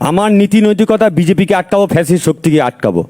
আমার নীতি নৈতিকতা বিজেপিকে আটকাবো ফ্যাসির শক্তিকে আটকাবো।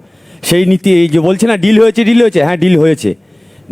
সেই নীতি এই যে বলছে না, ডিল হয়েছে ডিল হয়েছে হ্যাঁ ডিল হয়েছে।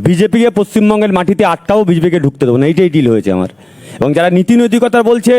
বিজেপিকে পশ্চিমবঙ্গের মাটিতে আটকাবো, বিজেপিকে ঢুকতে দেবো না, এইটাই ডিল হয়েছে আমার। এবং যারা নীতি নৈতিকতা বলছে,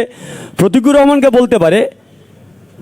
প্রতিকুর রহমানকে বলতে পারে,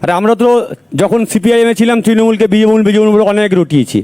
আরে আমরা তো যখন সিপিআইএমে ছিলাম, তৃণমূলকে বিজেমূল বলে অনেক রটিয়েছি।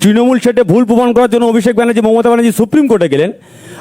তৃণমূল সেটা ভুল প্রমাণ করার জন্য অভিষেক ব্যানার্জি, মমতা ব্যানার্জি সুপ্রিম কোর্টে গেলেন।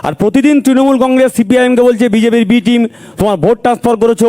আর প্রতিদিন তৃণমূল কংগ্রেস সিপিআইএমকে বলছে, বিজেপির বি টিম তোমার ভোট ট্রান্সফার করেছ।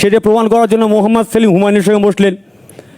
সেটা প্রমাণ করার জন্য মোহাম্মদ সেলিম হুমায়ুনের সঙ্গে বসলেন।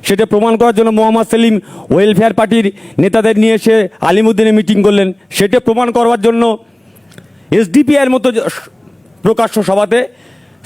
সেটা প্রমাণ করার জন্য মোহাম্মদ সেলিম ওয়েলফেয়ার পার্টির নেতাদের নিয়ে এসে আলিমুদ্দিনে মিটিং করলেন। সেটা প্রমাণ করবার জন্য এসডিপিআইয়ের মতো প্রকাশ্য সভাতে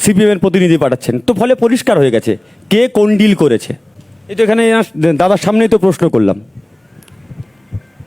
সিপিএমের প্রতিনিধি পাঠাচ্ছেন। তো ফলে পরিষ্কার হয়ে গেছে, কে কোন ডিল করেছে? এই তো এখানে দাদার সামনেই তো প্রশ্ন করলাম।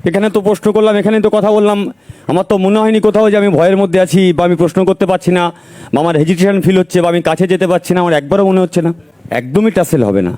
এখানে তো প্রশ্ন করলাম এখানে তো কথা বললাম। আমার তো মনে হয়নি কোথাও যে আমি ভয়ের মধ্যে আছি বা আমি প্রশ্ন করতে পারছি না, বা আমার হেজিটেশন ফিল হচ্ছে, বা আমি কাছে যেতে পারছি না, আমার একবারও মনে হচ্ছে না। একদমই টাসেল হবে না।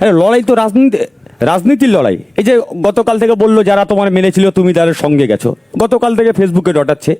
আরে, লড়াই তো রাজনীতি, রাজনীতির লড়াই। এই যে গতকাল থেকে বলল, যারা তোমার মেরেছিল তুমি তাদের সঙ্গে গেছো। গতকাল থেকে ফেসবুকে ডটাচ্ছে।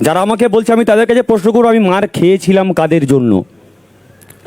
যারা আমাকে বলছে, আমি তাদের কাছে প্রশ্ন করব, আমি মার খেয়েছিলাম কাদের জন্য?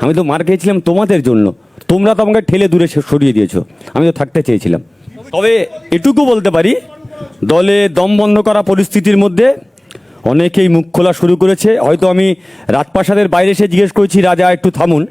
আমি তো মার খেয়েছিলাম তোমাদের জন্য। তোমরা তো আমাকে ঠেলে দূরে সরিয়ে দিয়েছ। আমি তো থাকতে চেয়েছিলাম। তবে এটুকু বলতে পারি, দলে দম বন্ধ করা পরিস্থিতির মধ্যে অনেকেই মুখ খোলা শুরু করেছে। হয়তো আমি রাজপ্রাসাদের বাইরে এসে জিজ্ঞেস করেছি, রাজা, একটু থামুন।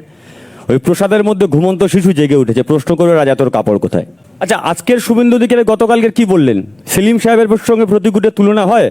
ওই প্রসাদের মধ্যে ঘুমন্ত শিশু জেগে উঠেছে। প্রশ্ন করে রাজা, তোর কাপড় কোথায়? আচ্ছা আজকের শুভেন্দু দিকের গতকালকের কি বললেন? সেলিম সাহেবের সঙ্গে প্রতিকূটের তুলনা হয়?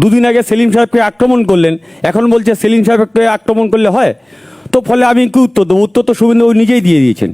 দুদিন আগে সেলিম সাহেবকে আক্রমণ করলেন, এখন বলছে সেলিম সাহেবকে আক্রমণ করলে হয়? তো ফলে আমি কি উত্তর দেবো? উত্তর তো শুভেন্দু নিজেই দিয়ে দিয়েছেন।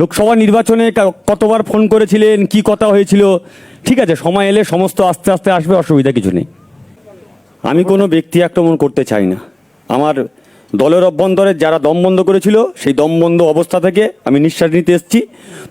লোকসভা নির্বাচনে কতবার ফোন করেছিলেন, কি কথা হয়েছিল, ঠিক আছে, সময় এলে সমস্ত আস্তে আস্তে আসবে, অসুবিধা কিছু নেই। আমি কোনো ব্যক্তি আক্রমণ করতে চাই না। আমার দলের অভ্যন্তরে যারা দম বন্ধ করেছিল, সেই দম বন্ধ অবস্থা থেকে আমি নিঃশ্বাস নিতে এসেছি।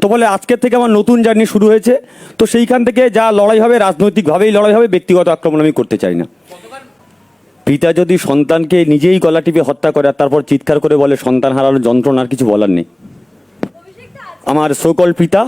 তো বলে আজকের থেকে আমার নতুন জার্নি শুরু হয়েছে, তো সেইখান থেকে যা লড়াই হবে, রাজনৈতিকভাবেই লড়াই হবে, ব্যক্তিগত আক্রমণ আমি করতে চাই না। পিতা যদি সন্তানকে নিজেই গলা টিপে হত্যা করে আর তারপর চিৎকার করে বলে, সন্তান হারানোর যন্ত্রণার কিছু বলার নেই। আমার সকল পিতা,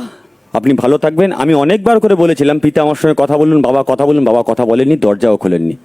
আপনি ভালো থাকবেন। আমি অনেকবার করে বলেছিলাম, পিতা আমার সঙ্গে কথা বলুন, বাবা কথা বলুন, বাবা কথা বলেননি, দরজাও খোলেননি।